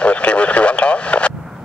Whiskey, Whiskey 1 tower.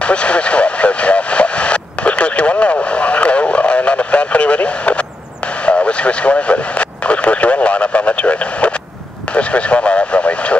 Whiskey, Whiskey 1, floating 1. Whiskey, Whiskey 1, now, hello, I understand fully ready. Uh, Whiskey, Whiskey 1 is ready. Whiskey, Whiskey 1, line up runway 28. Whiskey, Whiskey 1, line up runway 28.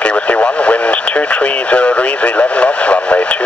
Whiskey, Whiskey 1, wind 230 degrees, 11 knots, runway 28,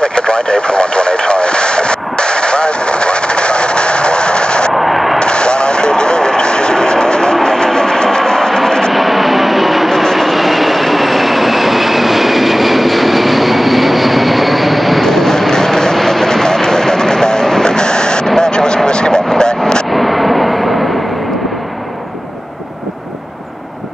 Mechanic, advise open 1185.